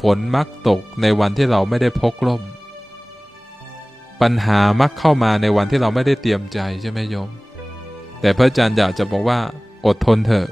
ฝนมักตกในวันที่เราไม่ได้พกร่ม ปัญหามักเข้ามาในวันที่เราไม่ได้เตรียมใจใช่ไหมโยม แต่พระอาจารย์อยากจะบอกว่า อดทนเถอะ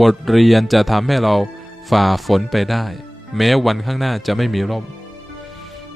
บทเรียนจะทำให้เราฝ่าฝนไปได้ แม้วันข้างหน้าจะไม่มีร่ม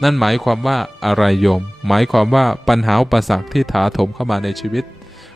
นั่นหมายความว่าอะไรโยม หมายความว่าปัญหาอุปสรรคที่ถาโถมเข้ามาในชีวิต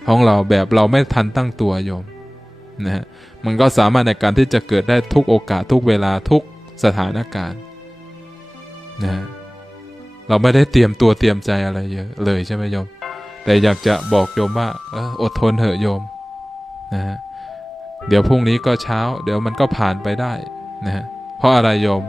ของเราแบบเราไม่ทันตั้งตัวโยมนะฮะมันก็สามารถในการที่จะเกิดได้ทุกโอกาสทุกเวลาทุก สถานการณ์นะฮะเราไม่ได้เตรียมตัวเตรียมใจอะไรเยอะเลยใช่ไหมโยม แต่อยากจะบอกโยมว่าอออดทนเถอะโยมนะฮะเดี๋ยวพรุ่งนี้ก็เช้า เดี๋ยวมันก็ผ่านไปได้นะฮะเพราะอะไรโยม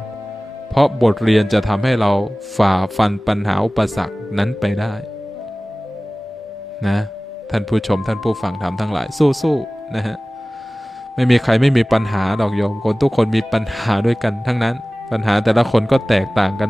เพราะบทเรียนจะทำให้เราฝ่าฟันปัญหาอุปสรรคนั้นไปได้นะท่านผู้ชมท่านผู้ฟังถามทั้งหลายสู้ๆนะฮะ ไม่มีใครไม่มีปัญหาดอกโยม คนทุกคนมีปัญหาด้วยกันทั้งนั้น ปัญหาแต่ละคนก็แตกต่างกัน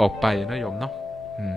ออกไปนะโยมเนาะอืม